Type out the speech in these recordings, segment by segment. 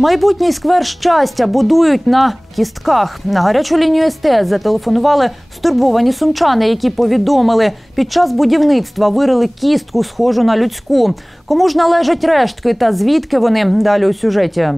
Майбутній сквер щастя будують на кістках. На гарячу лінію СТС зателефонували стурбовані сумчани, які повідомили, під час будівництва вирили кістку, схожу на людську. Кому ж належать рештки та звідки вони далі у сюжеті.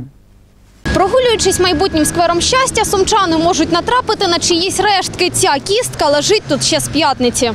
Прогулюючись майбутнім сквером щастя, сумчани можуть натрапити на чиїсь рештки. Ця кістка лежить тут ще з п'ятниці.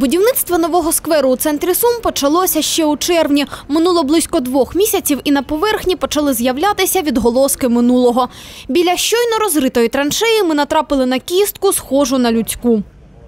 Будівництво нового скверу у центрі Сум почалося ще у червні. Минуло близько двох місяців, і на поверхні почали з'являтися відголоски минулого. Біля щойно розритої траншеї ми натрапили на кістку, схожу на людську.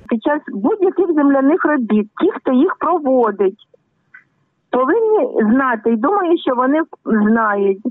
під час будь-яких земляних робіт, ті, хто їх проводить, повинні знати, і думаю, що вони знають,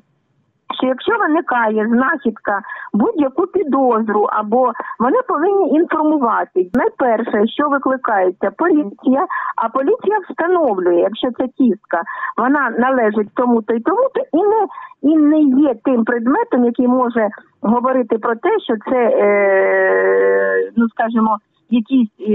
що якщо виникає знахідка будь-яку підозру, або вони повинні інформувати. Найперше, що викликається поліція, а поліція встановлює, якщо ця кістка вона належить тому-то і тому-то, і не і не є тим предметом, який може говорити про те, що це, е, ну скажімо, якийсь е,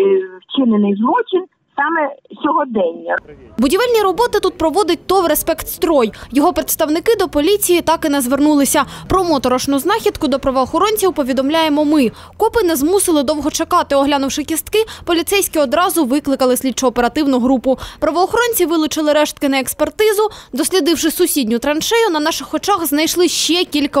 вчинений злочин саме сьогодення. Будівельні роботи тут проводить ТОВ «Респектстрой». Його представники до поліції так і не звернулися. Про моторошну знахідку до правоохоронців повідомляємо ми. Копи не змусили довго чекати. Оглянувши кістки, поліцейські одразу викликали слідчо-оперативну групу. Правоохоронці вилучили рештки на експертизу. Дослідивши сусідню траншею, на наших очах знайшли ще кілька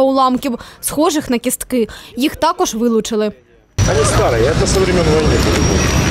уламків, схожих на кістки. Їх також вилучили. Они старые, это со времен войны.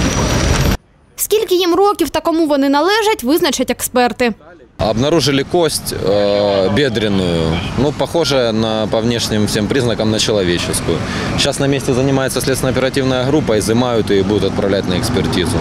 по-любому. Скільки їм років та кому вони належать, визначать експерти. Обнаружили кость э, бедренную, ну, похожая на, по внешним всем признакам на человеческую. Сейчас на месте занимается следственно-оперативная группа, изымают и будут отправлять на экспертизу.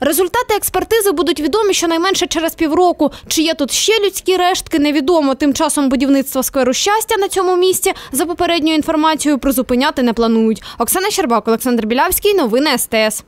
Результати експертизи будуть відомі щонайменше через півроку. Чи є тут ще людські рештки, невідомо. Тим часом будівництво скверу щастя на цьому місці за попередньою інформацією призупиняти не планують. Оксана Щербак, Олександр Білявський. Новини СТС.